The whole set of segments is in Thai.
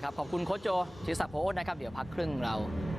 ละครับขอบคุณโคชโจชิสะโพนะครับ เดี๋ยวพักครึ่งเรา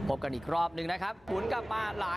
พบกันอีกรอบหนึ่งนะครับหมุนกลับมาไหล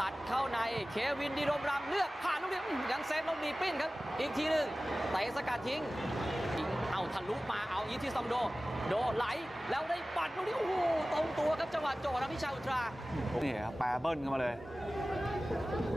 ตัดเข้าในเควินดีรมรำเลือกผ่านลูกนี้ยังเซฟล้วมีปิ้นครับ อีกทีหนึ่งเตะสกัดทิ้งเอาทะลุมาเอาอีที่ซอมโด โดไหลแล้วได้ปัดลูกนี้โอ้โหตรงตัวครับจังหวะโจนะพิชาอุตรานี่ครับแปรเบิ้ลเข้ามาเลย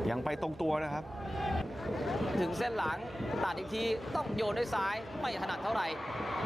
ยังไปตรงตัวนะครับ ถึงเส้นหลังตัดอีกทีต้องโยนด้วยซ้ายไม่ถนัดเท่าไหร่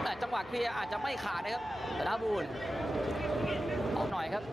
แต่จังหวะเคลียร์อาจจะไม่ขาดนะครับแต่นาบูลออกหน่อยครับ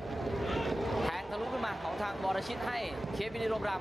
แทงทะลุขึ้นมาของทางบอรชิตให้เควินิโรมร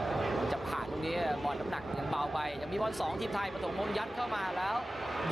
ำจะผ่านตรงนี้บอลน้ำหนักยังเบาไปยังมีบอลสองทีมไทยปฐมพงยัดเข้ามาแล้ว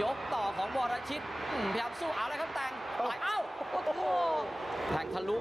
ยกต่อของบอรชิตพยายามสู้เอาเลยครับแตงไหลเอ้าโอ้โห แทงทะลุ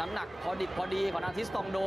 น้ำหนักพอดิบพอดีของนาทิสตองโด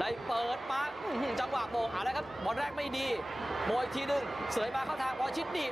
ได้เปิดมาจังหวะโบงเอาเลยครับบอลแรกไม่ดีโบยอีกทีหนึ่งเสยมาเข้าทางบอรชิตดี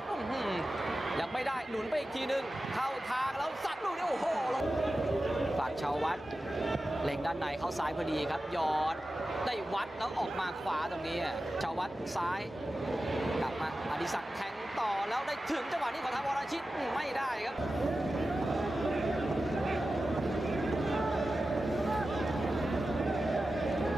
อยังไม่ได้หนุนไปอีกทีหนึ่งเข้าทางแล้วสัดลูกนี้โอ้โหลงฝากชาววัดเล็งด้านในเข้าซ้ายพอดีครับยอดได้วัดแล้วออกมาขวาตรงนี้ชาววัดซ้ายกลับมาอดิศักดิ์แทงต่อแล้วได้ถึงจังหวะนี้ของทางวรชิตไม่ได้ครับ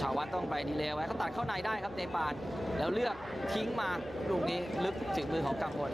ชาววัดต้องไปดีเลยไว้เขาตัดเข้าในได้ครับเนปาลแล้วเลือกทิ้งมาลูกนี้ลึกถึงมือของกังวล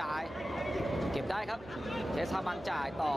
จ่ายเก็บได้ครับเทสามันจ่ายต่อ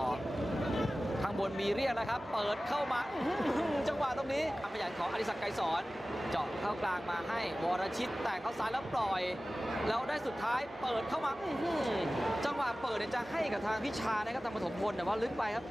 ข้างบนมีเรียกนะครับ เปิดเข้ามาจังหวะตรงนี้ความขยันของอดิศักดิ์ไกรสอนเจาะเข้ากลางมาให้วรชิตแต่เข้าซ้ายแล้วปล่อย แล้วได้สุดท้ายเปิดเข้ามาจังหวะเปิดจะให้กับทางพิชานะครับทางปฐมพลแต่ว่าลึกไปครับ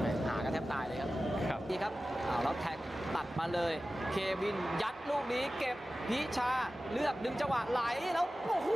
แหม่หากันแทบ ตายเลยครับครับดีครับเอาแล้วแท็กตัดมาเลย เควินยัดลูกนี้เก็บพิชาเลือกดึงจังหวะไหลแล้วโอ้โห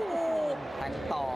แทงต่อ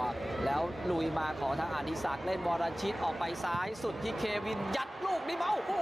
แล้วลุยมาขอทางอดิศักดิ์เล่นบอลชิตออกไปซ้ายสุดที่เควินยัดลูกนี้มาโอ้โห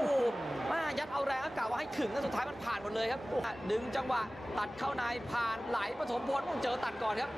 มา กล่าวว่าให้ถึงแล้วสุดท้ายมันผ่านหมดเลยครับอะดึงจังหวะตัดเข้าในผ่านไหลปฐมพลเจอตัดก่อนครับ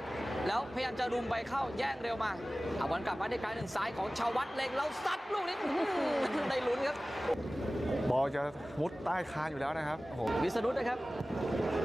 แล้วพยายามจะรุมไปเข้าแย่งเร็วมาเอาบอลกลับมาได้การหนึ่งซ้ายของชาววัดเล็งแล้วซัดลูกนี้อื้อหือได้ลุ้นครับบอลจะมุดใต้คานอยู่แล้วนะครับโอ้โหวิสรุตนะครับ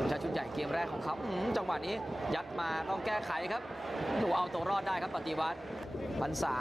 ชาชุดใหญ่เกมแรกของเขาอื้อหือจังหวะนี้ยัดมาต้องแก้ไขครับหนูเอาตัวรอดได้ครับปฏิวัติปัญษา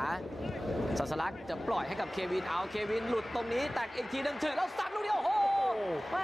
สัสลักษณ์จะปล่อยให้กับเควินเอาเควินหลุดตรงนี้ แตกอีกทีหนึงถึงแล้วซัดลูกเดียวโอ้โหมา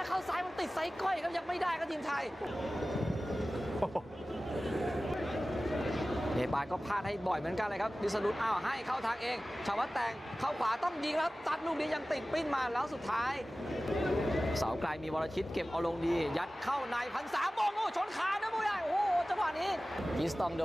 เข้าซ้ายมันติดไซส์ก้อยครับยังไม่ได้ครับทีมไทยเนปาลก็พลาดให้บ่อยเหมือนกันเลยครับวิสรุตอ้าวให้เข้าทางเอง ชาววัดแต่งเข้าขวาต้องยิงแล้วตัดลูกนี้ยังติดปิ้นมาแล้วสุดท้าย เสาไกลมีวรชิตเก็บเอาลงดี ยัดเข้าในพันสามบองโอ้ชนคานนะผู้ใหญ่โอ้โหจังหวะนี้ยิสตองโด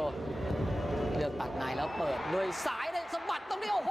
เลือกตัดในแล้วเปิดด้วยสายเลยสะบัดตรงนี้โอ้โห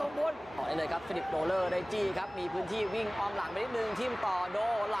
ของปฐมพลต่อได้เลยครับฟิลิปโรเลอร์ได้จี้ครับ มีพื้นที่วิ่งออมหลังไปนิดนึงทีมต่อโดไหล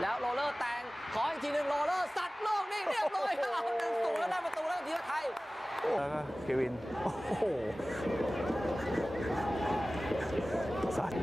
แล้วโรเลอร์แตงขออีกทีหนึ่งโรเลอร์สัตว์โลกนี่เรียบร้อยครับหนึ่งศูนย์แล้วได้ประตูแล้วทีมไทยแล้วก็เควิน โอ้โหสัตว์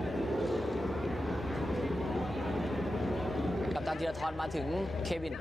กับตันธีรทรมาถึงเควิน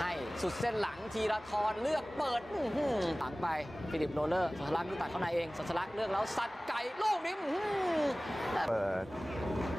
ให้สุดเส้นหลัง ธีรทรเลือกเปิดอื้อหือหลังไปฟิลิปโรเลอร์สัสลักษณ์ลูกตัดเข้าในเองสัสลักษณ์เลือกแล้วสัดไก่ลูกนี้อื้อหือแต่เปิด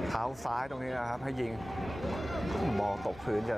เท้าซ้ายตรงนี้นะครับ ให้ยิงบอลตกพื้นจะ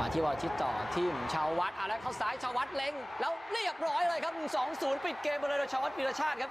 มาที่วอลชิตต่อทีมชาววัดอะแล้วเข้าซ้ายชาววัดเล็ง แล้วเรียบร้อยเลยครับ 2-0 ปิดเกมไปเลยโดยชาววัดปีรชาติครับ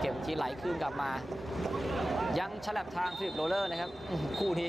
เก็บทีไหลคืนกลับมา ยังฉลับทางฟิลิปโรเลอร์นะครับอื้อหือคู่นี้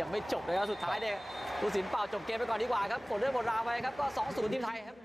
ยังไม่จบเลยครับสุดท้ายเนี่ย ผู้สินเป่าจบเกมไปก่อนดีกว่าครับผลเรื่องหมดราวไปครับก็ 2-0 ทีมไทยครับ